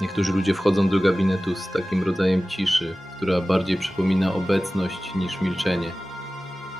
Niektórzy ludzie wchodzą do gabinetu z takim rodzajem ciszy, która bardziej przypomina obecność niż milczenie.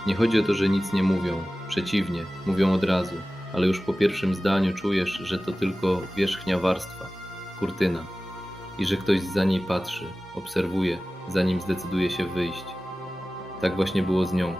Nie chodzi o to, że nic nie mówią, przeciwnie, mówią od razu, ale już po pierwszym zdaniu czujesz, że to tylko wierzchnia warstwa, kurtyna i że ktoś za niej patrzy, obserwuje, zanim zdecyduje się wyjść. Tak właśnie było z nią.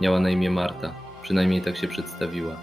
Miała na imię Marta, przynajmniej tak się przedstawiła.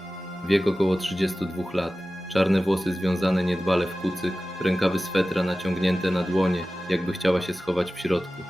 Wiek około 32 lat, czarne włosy związane niedbale w kucyk, rękawy swetra naciągnięte na dłonie, jakby chciała się schować w środku.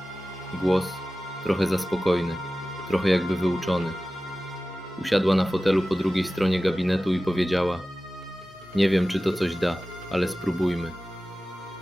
Głos trochę za spokojny, trochę jakby wyuczony. Usiadła na fotelu po drugiej stronie gabinetu i powiedziała: Nie wiem, czy to coś da, ale spróbujmy.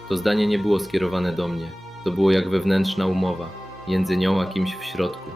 To zdanie nie było skierowane do mnie. To było jak wewnętrzna umowa między nią a kimś w środku.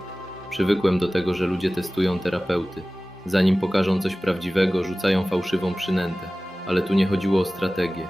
Przywykłem do tego, że ludzie testują terapeuty. Zanim pokażą coś prawdziwego, rzucają fałszywą przynętę. Ale tu nie chodziło o strategię.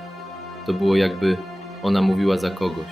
To było jakby ona mówiła za kogoś.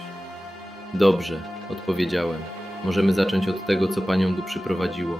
Dobrze, odpowiedziałem. Możemy zacząć od tego, co panią tu przyprowadziło.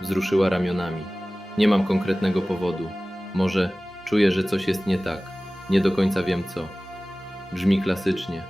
Wzruszyła ramionami. Nie mam konkretnego powodu. Może czuję, że coś jest nie tak. Nie do końca wiem co. Brzmi klasycznie,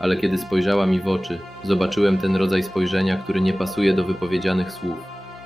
ale kiedy spojrzała mi w oczy, zobaczyłem ten rodzaj spojrzenia, który nie pasuje do wypowiedzianych słów.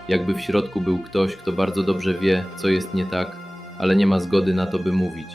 Jakby w środku był ktoś, kto bardzo dobrze wie, co jest nie tak, ale nie ma zgody na to, by mówić.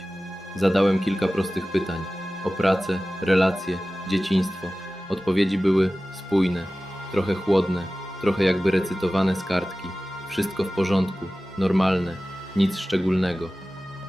Zadałem kilka prostych pytań o pracę, relacje, dzieciństwo. Odpowiedzi były spójne, trochę chłodne, trochę jakby recytowane z kartki. Wszystko w porządku, normalne, nic szczególnego.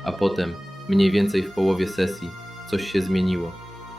A potem, mniej więcej w połowie sesji, coś się zmieniło.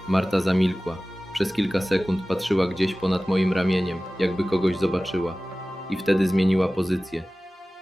Marta zamilkła. Przez kilka sekund patrzyła gdzieś ponad moim ramieniem, jakby kogoś zobaczyła. I wtedy zmieniła pozycję.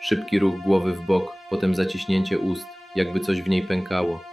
Szybki ruch głowy w bok, potem zaciśnięcie ust, jakby coś w niej pękało.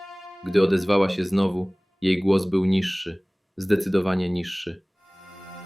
Gdy odezwała się znowu, jej głos był niższy, zdecydowanie niższy.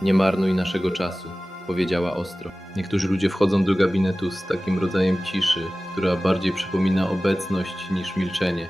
Nie marnuj naszego czasu, powiedziała ostro. Niektórzy ludzie wchodzą do gabinetu z takim rodzajem ciszy, która bardziej przypomina obecność niż milczenie.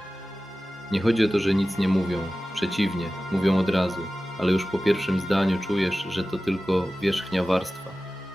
Nie chodzi o to, że nic nie mówią, przeciwnie, mówią od razu, ale już po pierwszym zdaniu czujesz, że to tylko wierzchnia warstwa,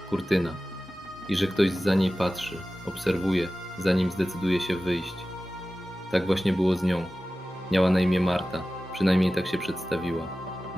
kurtyna i że ktoś za niej patrzy, obserwuje, zanim zdecyduje się wyjść. Tak właśnie było z nią. Miała na imię Marta, przynajmniej tak się przedstawiła.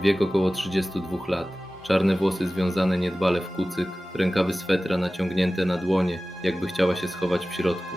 Wiek około 32 lat, czarne włosy związane niedbale w kucyk, rękawy swetra naciągnięte na dłonie, jakby chciała się schować w środku.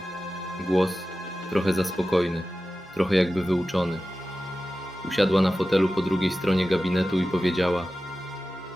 Głos trochę za spokojny, trochę jakby wyuczony. Usiadła na fotelu po drugiej stronie gabinetu i powiedziała: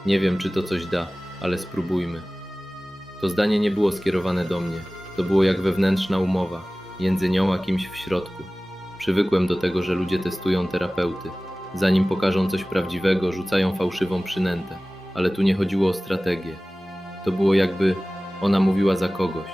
Nie wiem, czy to coś da, ale spróbujmy. To zdanie nie było skierowane do mnie. To było jak wewnętrzna umowa między nią a kimś w środku. Przywykłem do tego, że ludzie testują terapeuty. Zanim pokażą coś prawdziwego, rzucają fałszywą przynętę. Ale tu nie chodziło o strategię. To było jakby ona mówiła za kogoś.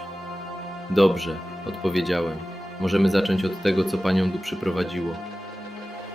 Dobrze, odpowiedziałem. Możemy zacząć od tego, co panią tu przyprowadziło.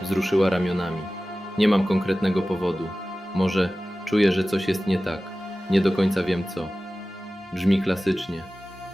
Wzruszyła ramionami. Nie mam konkretnego powodu. Może czuję, że coś jest nie tak. Nie do końca wiem co. Brzmi klasycznie,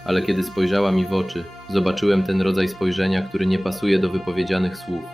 ale kiedy spojrzała mi w oczy, zobaczyłem ten rodzaj spojrzenia, który nie pasuje do wypowiedzianych słów.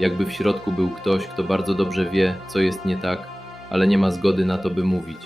Jakby w środku był ktoś, kto bardzo dobrze wie, co jest nie tak, ale nie ma zgody na to, by mówić.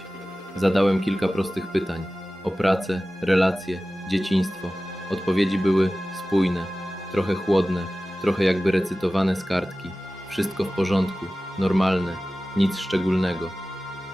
Zadałem kilka prostych pytań o pracę, relacje, dzieciństwo. Odpowiedzi były spójne, trochę chłodne, trochę jakby recytowane z kartki. Wszystko w porządku, normalne, nic szczególnego.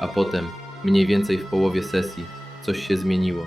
A potem, mniej więcej w połowie sesji, coś się zmieniło.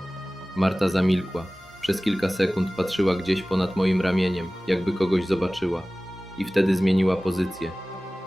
Marta zamilkła. Przez kilka sekund patrzyła gdzieś ponad moim ramieniem, jakby kogoś zobaczyła. I wtedy zmieniła pozycję.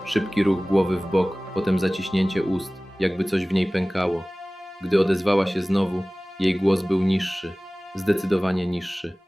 Szybki ruch głowy w bok, potem zaciśnięcie ust, jakby coś w niej pękało. Gdy odezwała się znowu, jej głos był niższy, zdecydowanie niższy.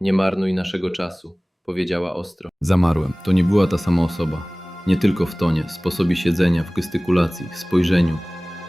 Nie marnuj naszego czasu, powiedziała ostro. Zamarłem. To nie była ta sama osoba. Nie tylko w tonie, sposobie siedzenia, w gestykulacji, spojrzeniu.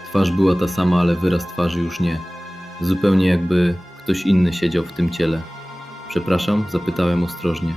Twarz była ta sama, ale wyraz twarzy już nie. Zupełnie jakby ktoś inny siedział w tym ciele. Przepraszam, zapytałem ostrożnie.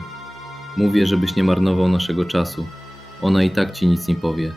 Mówię, żebyś nie marnował naszego czasu. Ona i tak ci nic nie powie.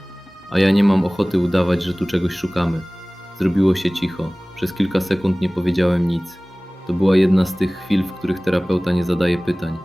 A ja nie mam ochoty udawać, że tu czegoś szukamy. Zrobiło się cicho. Przez kilka sekund nie powiedziałem nic. To była jedna z tych chwil, w których terapeuta nie zadaje pytań,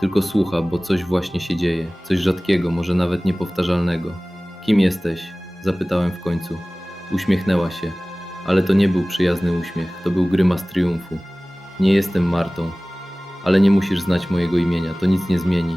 tylko słucha, bo coś właśnie się dzieje, coś rzadkiego, może nawet niepowtarzalnego. Kim jesteś? zapytałem w końcu. Uśmiechnęła się, ale to nie był przyjazny uśmiech, to był grymas triumfu. Nie jestem Martą, ale nie musisz znać mojego imienia, to nic nie zmieni.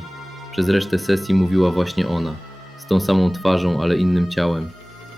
Przez resztę sesji mówiła właśnie ona, z tą samą twarzą, ale innym ciałem.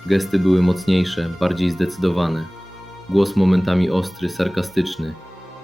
Gesty były mocniejsze, bardziej zdecydowane. Głos momentami ostry, sarkastyczny,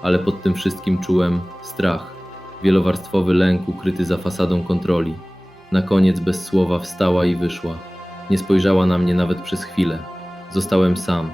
ale pod tym wszystkim czułem strach, wielowarstwowy lęk ukryty za fasadą kontroli. Na koniec bez słowa wstała i wyszła. Nie spojrzała na mnie nawet przez chwilę. Zostałem sam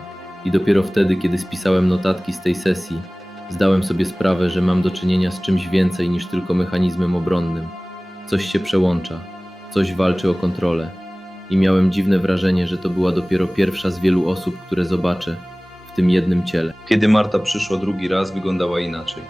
i dopiero wtedy, kiedy spisałem notatki z tej sesji, zdałem sobie sprawę, że mam do czynienia z czymś więcej niż tylko mechanizmem obronnym. Coś się przełącza, coś walczy o kontrolę. I miałem dziwne wrażenie, że to była dopiero pierwsza z wielu osób, które zobaczę w tym jednym ciele. Kiedy Marta przyszła drugi raz, wyglądała inaczej.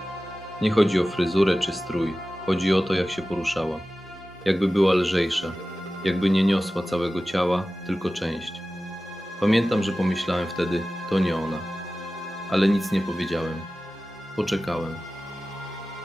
Nie chodzi o fryzurę czy strój, chodzi o to, jak się poruszała. Jakby była lżejsza, jakby nie niosła całego ciała, tylko część. Pamiętam, że pomyślałem wtedy, to nie ona. Ale nic nie powiedziałem. Poczekałem.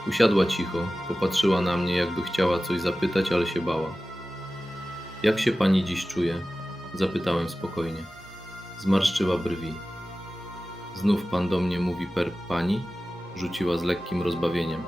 Usiadła cicho, popatrzyła na mnie, jakby chciała coś zapytać, ale się bała. Jak się pani dziś czuje? Zapytałem spokojnie. Zmarszczyła brwi. Znów pan do mnie mówi per pani? Rzuciła z lekkim rozbawieniem.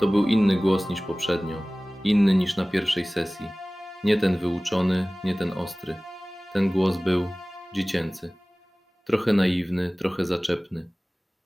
To był inny głos niż poprzednio, inny niż na pierwszej sesji. Nie ten wyuczony, nie ten ostry. Ten głos był dziecięcy. Trochę naiwny, trochę zaczepny.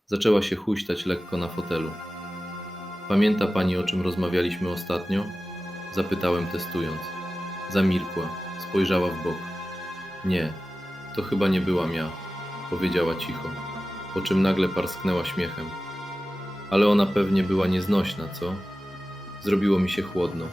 Zaczęła się huśtać lekko na fotelu. Pamięta pani, o czym rozmawialiśmy ostatnio? Zapytałem testując. Zamilkła, spojrzała w bok. Nie, to chyba nie byłam ja, powiedziała cicho, po czym nagle parsknęła śmiechem. Ale ona pewnie była nieznośna, co? Zrobiło mi się chłodno.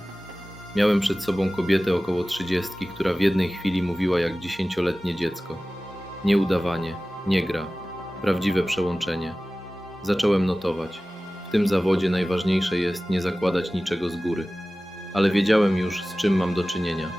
Miałem przed sobą kobietę około trzydziestki, która w jednej chwili mówiła jak dziesięcioletnie dziecko. Nie udawanie, nie gra, prawdziwe przełączenie. Zacząłem notować. W tym zawodzie najważniejsze jest nie zakładać niczego z góry. Ale wiedziałem już, z czym mam do czynienia,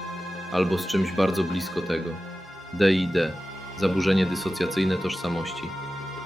albo z czymś bardzo blisko tego. DID zaburzenie dysocjacyjne tożsamości.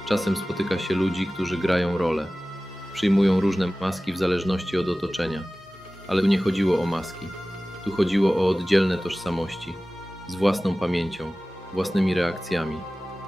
Czasem spotyka się ludzi, którzy grają rolę. Przyjmują różne maski w zależności od otoczenia. Ale tu nie chodziło o maski. Tu chodziło o oddzielne tożsamości, z własną pamięcią, własnymi reakcjami,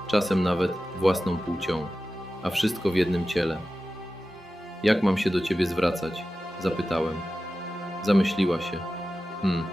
czasem nawet własną płcią, a wszystko w jednym ciele. Jak mam się do ciebie zwracać? Zapytałem. Zamyśliła się. Hmm,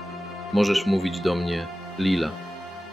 możesz mówić do mnie Lila.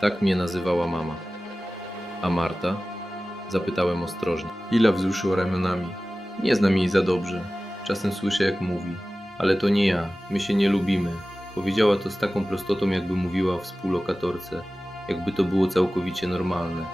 Tak mnie nazywała mama. A Marta? Zapytałem ostrożnie. Lila wzruszyła ramionami. Nie znam jej za dobrze. Czasem słyszę, jak mówi. Ale to nie ja. My się nie lubimy. Powiedziała to z taką prostotą, jakby mówiła współlokatorce. Jakby to było całkowicie normalne.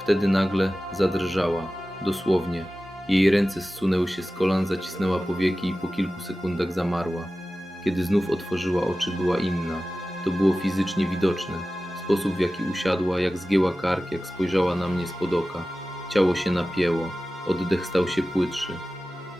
Wtedy nagle zadrżała. Dosłownie. Jej ręce zsunęły się z kolan, zacisnęła powieki i po kilku sekundach zamarła. Kiedy znów otworzyła oczy, była inna. To było fizycznie widoczne. Sposób, w jaki usiadła, jak zgięła kark, jak spojrzała na mnie spod oka. Ciało się napięło, oddech stał się płytszy.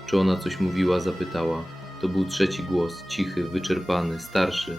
Czy ona coś mówiła? Zapytała. To był trzeci głos, cichy, wyczerpany, starszy.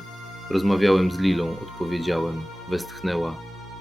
Rozmawiałem z Lilą, odpowiedziałem. Westchnęła.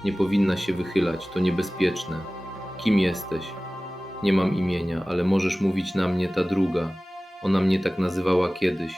Nie powinna się wychylać, to niebezpieczne. Kim jesteś? Nie mam imienia, ale możesz mówić na mnie ta druga. Ona mnie tak nazywała kiedyś.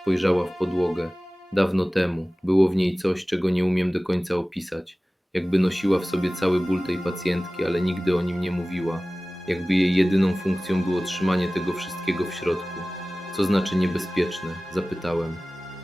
Spojrzała w podłogę. Dawno temu było w niej coś, czego nie umiem do końca opisać. Jakby nosiła w sobie cały ból tej pacjentki, ale nigdy o nim nie mówiła. Jakby jej jedyną funkcją było trzymanie tego wszystkiego w środku. Co znaczy niebezpieczne? Zapytałem.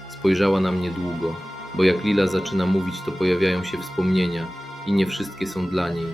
Spojrzała na mnie długo, bo jak Lila zaczyna mówić, to pojawiają się wspomnienia i nie wszystkie są dla niej.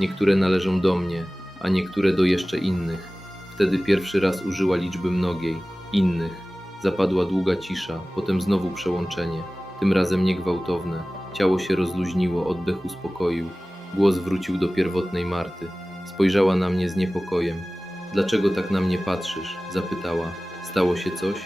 Niektóre należą do mnie, a niektóre do jeszcze innych. Wtedy pierwszy raz użyła liczby mnogiej. Innych. Zapadła długa cisza, potem znowu przełączenie. Tym razem niegwałtowne. Ciało się rozluźniło, oddech uspokoił. Głos wrócił do pierwotnej Marty. Spojrzała na mnie z niepokojem. Dlaczego tak na mnie patrzysz? zapytała. Stało się coś?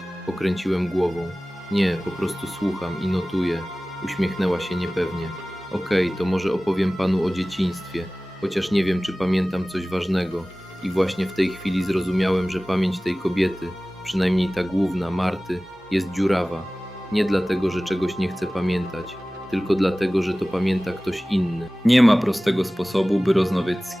Pokręciłem głową. Nie, po prostu słucham i notuję. Uśmiechnęła się niepewnie. Okej, to może opowiem panu o dzieciństwie, chociaż nie wiem, czy pamiętam coś ważnego. I właśnie w tej chwili zrozumiałem, że pamięć tej kobiety, przynajmniej ta główna, Marty, jest dziurawa. Nie dlatego, że czegoś nie chce pamiętać, tylko dlatego, że to pamięta ktoś inny. Nie ma prostego sposobu, by rozmawiać z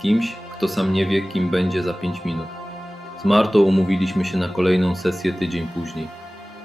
kimś, kto sam nie wie, kim będzie za 5 minut. Z Martą umówiliśmy się na kolejną sesję tydzień później.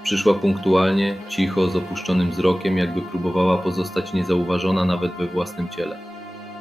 Przyszła punktualnie, cicho, z opuszczonym wzrokiem, jakby próbowała pozostać niezauważona nawet we własnym ciele.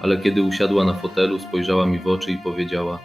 Ale kiedy usiadła na fotelu, spojrzała mi w oczy i powiedziała: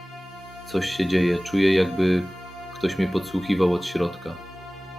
Coś się dzieje, czuję, jakby ktoś mnie podsłuchiwał od środka.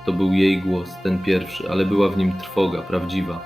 To był jej głos, ten pierwszy, ale była w nim trwoga, prawdziwa.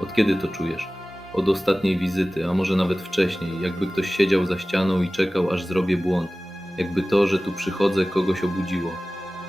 Od kiedy to czujesz? Od ostatniej wizyty, a może nawet wcześniej, jakby ktoś siedział za ścianą i czekał, aż zrobię błąd. Jakby to, że tu przychodzę, kogoś obudziło.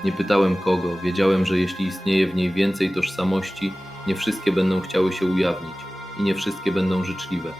Nie pytałem kogo, wiedziałem, że jeśli istnieje w niej więcej tożsamości, nie wszystkie będą chciały się ujawnić i nie wszystkie będą życzliwe.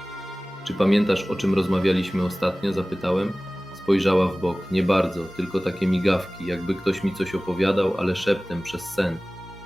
Czy pamiętasz, o czym rozmawialiśmy ostatnio? Zapytałem. Spojrzała w bok. Nie bardzo, tylko takie migawki, jakby ktoś mi coś opowiadał, ale szeptem przez sen.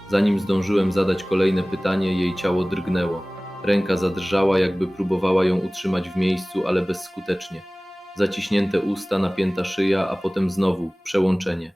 Zanim zdążyłem zadać kolejne pytanie, jej ciało drgnęło. Ręka zadrżała, jakby próbowała ją utrzymać w miejscu, ale bezskutecznie. Zaciśnięte usta, napięta szyja, a potem znowu przełączenie.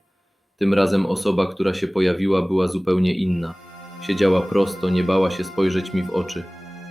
Tym razem osoba, która się pojawiła, była zupełnie inna. Siedziała prosto, nie bała się spojrzeć mi w oczy.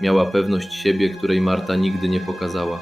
Miała pewność siebie, której Marta nigdy nie pokazała.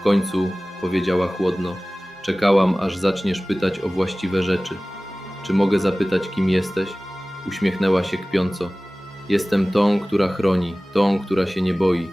W końcu powiedziała chłodno: Czekałam, aż zaczniesz pytać o właściwe rzeczy. Czy mogę zapytać, kim jesteś? Uśmiechnęła się kpiąco. Jestem tą, która chroni, tą, która się nie boi.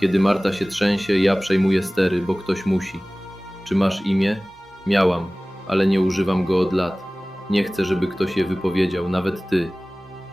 Kiedy Marta się trzęsie, ja przejmuję stery, bo ktoś musi. Czy masz imię? Miałam, ale nie używam go od lat. Nie chcę, żeby ktoś je wypowiedział, nawet ty.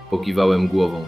Pokiwałem głową.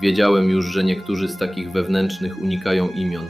Wiedziałem już, że niektórzy z takich wewnętrznych unikają imion.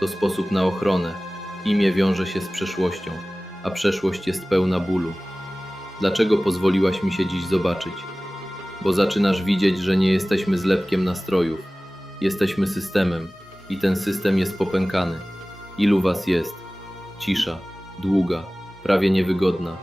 To sposób na ochronę. Imię wiąże się z przeszłością, a przeszłość jest pełna bólu. Dlaczego pozwoliłaś mi się dziś zobaczyć? Bo zaczynasz widzieć, że nie jesteśmy zlepkiem nastrojów. Jesteśmy systemem i ten system jest popękany. Ilu was jest? Cisza, długa, prawie niewygodna.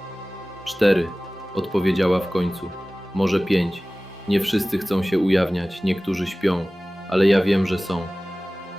Cztery, odpowiedziała w końcu. Może pięć. Nie wszyscy chcą się ujawniać, niektórzy śpią, ale ja wiem, że są.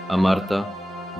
A Marta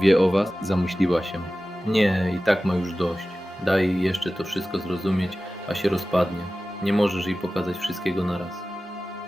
wie o was? Zamyśliła się. Nie, i tak ma już dość. Daj jej jeszcze to wszystko zrozumieć, a się rozpadnie. Nie możesz jej pokazać wszystkiego naraz.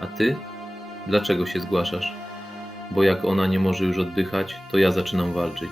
A ty? Dlaczego się zgłaszasz? Bo jak ona nie może już oddychać, to ja zaczynam walczyć.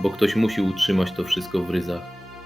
Bo ktoś musi utrzymać to wszystko w ryzach,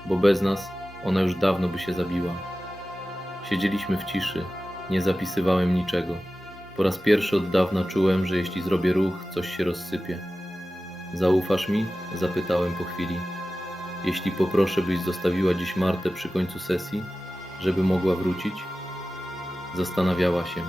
bo bez nas ona już dawno by się zabiła. Siedzieliśmy w ciszy, nie zapisywałem niczego. Po raz pierwszy od dawna czułem, że jeśli zrobię ruch, coś się rozsypie. Zaufasz mi? Zapytałem po chwili. Jeśli poproszę, byś zostawiła dziś Martę przy końcu sesji, żeby mogła wrócić? Zastanawiała się.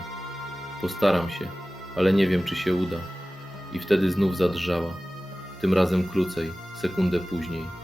Postaram się, ale nie wiem, czy się uda. I wtedy znów zadrżała. Tym razem krócej, sekundę później.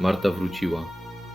Marta wróciła.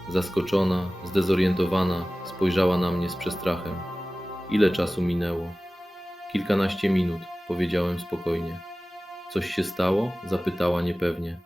Zaskoczona, zdezorientowana, spojrzała na mnie z przestrachem. Ile czasu minęło? Kilkanaście minut, powiedziałem spokojnie. Coś się stało? zapytała niepewnie.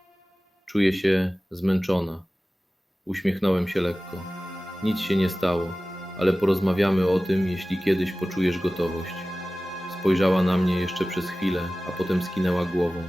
Czuję się zmęczona. Uśmiechnąłem się lekko. Nic się nie stało, ale porozmawiamy o tym, jeśli kiedyś poczujesz gotowość. Spojrzała na mnie jeszcze przez chwilę, a potem skinęła głową.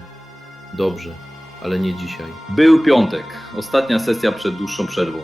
Dobrze, ale nie dzisiaj. Był piątek, ostatnia sesja przed dłuższą przerwą.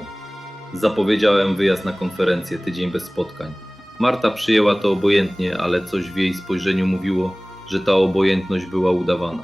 Zapowiedziałem wyjazd na konferencję, tydzień bez spotkań. Marta przyjęła to obojętnie, ale coś w jej spojrzeniu mówiło, że ta obojętność była udawana.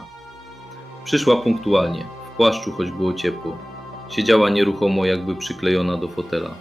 Przyszła punktualnie, w płaszczu, choć było ciepło. Siedziała nieruchomo, jakby przyklejona do fotela.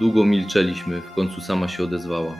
Długo milczeliśmy, w końcu sama się odezwała.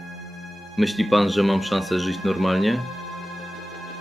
Myśli pan, że mam szansę żyć normalnie?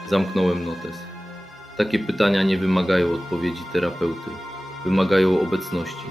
Zamknąłem notes. Takie pytania nie wymagają odpowiedzi terapeuty, wymagają obecności.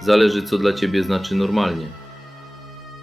Zależy, co dla ciebie znaczy normalnie.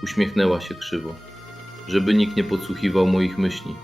Uśmiechnęła się krzywo, żeby nikt nie podsłuchiwał moich myśli,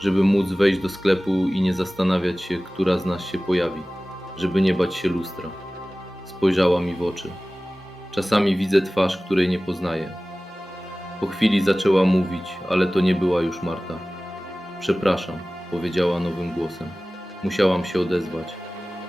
żeby móc wejść do sklepu i nie zastanawiać się, która z nas się pojawi, żeby nie bać się lustra. Spojrzała mi w oczy. Czasami widzę twarz, której nie poznaję. Po chwili zaczęła mówić, ale to nie była już Marta. Przepraszam, powiedziała nowym głosem. Musiałam się odezwać.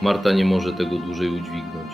Marta nie może tego dłużej udźwignąć.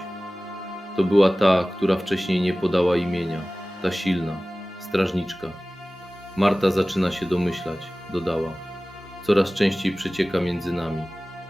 To była ta, która wcześniej nie podała imienia, ta silna, strażniczka. Marta zaczyna się domyślać, dodała. Coraz częściej przecieka między nami.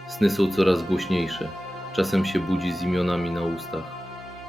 Sny są coraz głośniejsze. Czasem się budzi z imionami na ustach.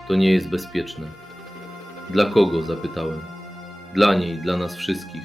To nie jest bezpieczne. Dla kogo? zapytałem. Dla niej, dla nas wszystkich.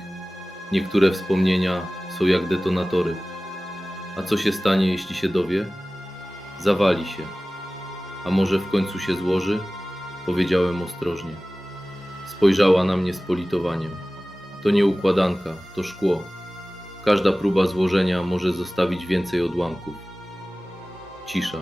Niektóre wspomnienia są jak detonatory. A co się stanie, jeśli się dowie? Zawali się. A może w końcu się złoży? Powiedziałem ostrożnie. Spojrzała na mnie z politowaniem. To nie układanka, to szkło. Każda próba złożenia może zostawić więcej odłamków. Cisza.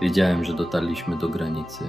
Wiedziałem, że dotarliśmy do granicy.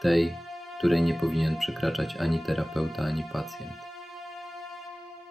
Tej, której nie powinien przekraczać ani terapeuta, ani pacjent.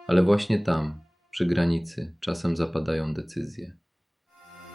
Ale właśnie tam, Przy granicy czasem zapadają decyzje.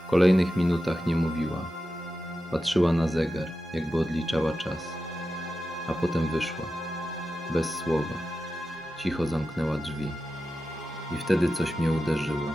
W kolejnych minutach nie mówiła. Patrzyła na zegar, jakby odliczała czas, a potem wyszła, bez słowa. Cicho zamknęła drzwi. I wtedy coś mnie uderzyło.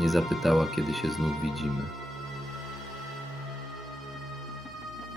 Nie zapytała, kiedy się znów widzimy.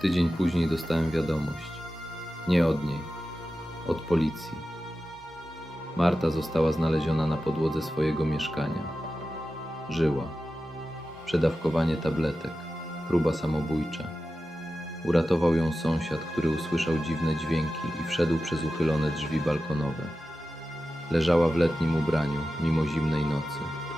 Tydzień później dostałem wiadomość. Nie od niej, od policji. Marta została znaleziona na podłodze swojego mieszkania. Żyła. Przedawkowanie tabletek, próba samobójcza. Uratował ją sąsiad, który usłyszał dziwne dźwięki i wszedł przez uchylone drzwi balkonowe. Leżała w letnim ubraniu, mimo zimnej nocy.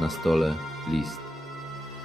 Na stole list,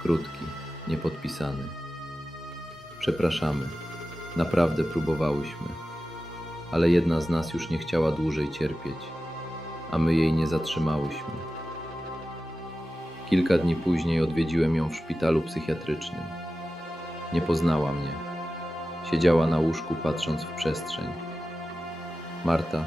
krótki, niepodpisany. Przepraszamy, naprawdę próbowałyśmy, ale jedna z nas już nie chciała dłużej cierpieć, a my jej nie zatrzymałyśmy. Kilka dni później odwiedziłem ją w szpitalu psychiatrycznym. Nie poznała mnie. Siedziała na łóżku, patrząc w przestrzeń. Marta,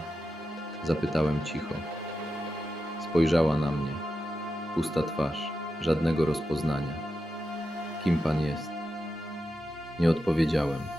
zapytałem cicho. Spojrzała na mnie. Pusta twarz, żadnego rozpoznania. Kim pan jest? Nie odpowiedziałem.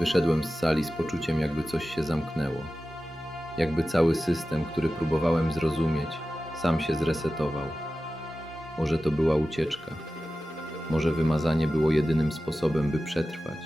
Wyszedłem z sali z poczuciem, jakby coś się zamknęło. Jakby cały system, który próbowałem zrozumieć, sam się zresetował. Może to była ucieczka. Może wymazanie było jedynym sposobem, by przetrwać.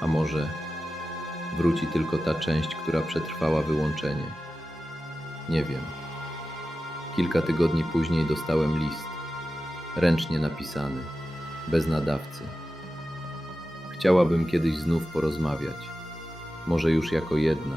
A może wróci tylko ta część, która przetrwała wyłączenie. Nie wiem. Kilka tygodni później dostałem list, ręcznie napisany, bez nadawcy. Chciałabym kiedyś znów porozmawiać, może już jako jedna,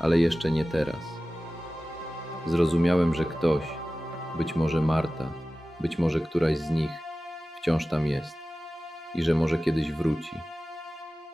ale jeszcze nie teraz. Zrozumiałem, że ktoś, być może Marta, być może któraś z nich, wciąż tam jest i że może kiedyś wróci.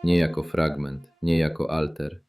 Nie jako fragment, nie jako alter,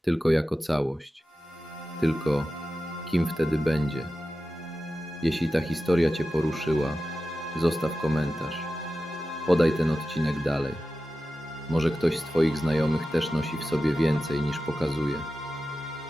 tylko jako całość. Tylko kim wtedy będzie. Jeśli ta historia Cię poruszyła, zostaw komentarz. Podaj ten odcinek dalej. Może ktoś z Twoich znajomych też nosi w sobie więcej niż pokazuje.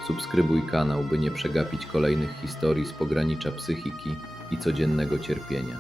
Subskrybuj kanał, by nie przegapić kolejnych historii z pogranicza psychiki i codziennego cierpienia.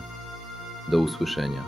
Do usłyszenia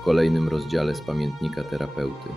w kolejnym rozdziale z pamiętnika terapeuty.